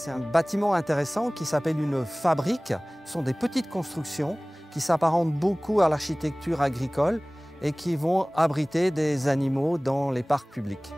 C'est un bâtiment intéressant qui s'appelle une fabrique. Ce sont des petites constructions qui s'apparentent beaucoup à l'architecture agricole et qui vont abriter des animaux dans les parcs publics.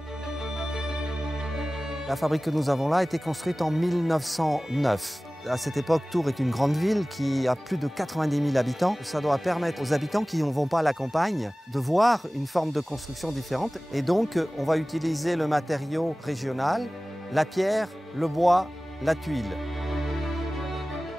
La fabrique que nous avons là a été construite en 1909. À cette époque, Tours est une grande ville qui a plus de 90 000 habitants. Ça doit permettre aux habitants qui ne vont pas à la campagne de voir une forme de construction différente. Et donc, on va utiliser le matériau régional, la pierre, le bois, la tuile.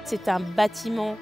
C'est un bâtiment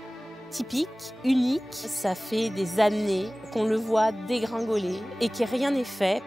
typique, unique. Ça fait des années qu'on le voit dégringoler et que rien n'est fait.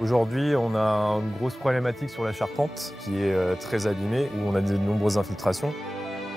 Aujourd'hui, on a une grosse problématique sur la charpente qui est euh, très abîmée, où on a de nombreuses infiltrations.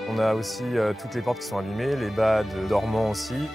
On a aussi euh, toutes les portes qui sont abîmées, les bas de dormants aussi.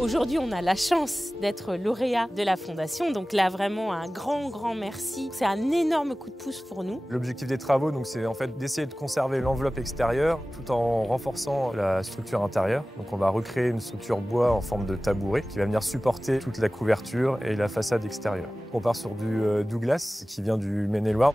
Aujourd'hui, on a la chance d'être lauréat de la Fondation. Donc là, vraiment, un grand, grand merci. C'est un énorme coup de pouce pour nous. L'objectif des travaux, c'est en fait d'essayer de conserver l'enveloppe extérieure tout en renforçant la structure intérieure. Donc on va recréer une structure bois en forme de tabouret qui va venir supporter toute la couverture et la façade extérieure. On part sur du euh, Douglas qui vient du Maine-et-Loire.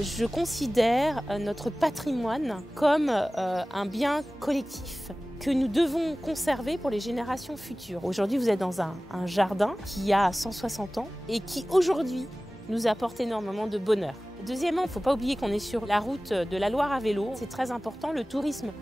Je considère euh, notre patrimoine comme euh, un bien collectif que nous devons conserver pour les générations futures. Aujourd'hui, vous êtes dans un, jardin qui a 160 ans et qui aujourd'hui nous apporte énormément de bonheur. Deuxièmement, il ne faut pas oublier qu'on est sur la route de la Loire à vélo. C'est très important. Le tourisme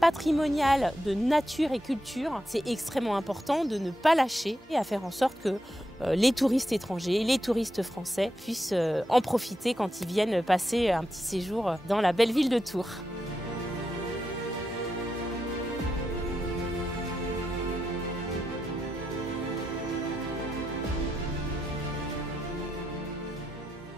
patrimonial de nature et culture, c'est extrêmement important de ne pas lâcher et à faire en sorte que euh, les touristes étrangers, les touristes français puissent euh, en profiter quand ils viennent passer un petit séjour dans la belle ville de Tours.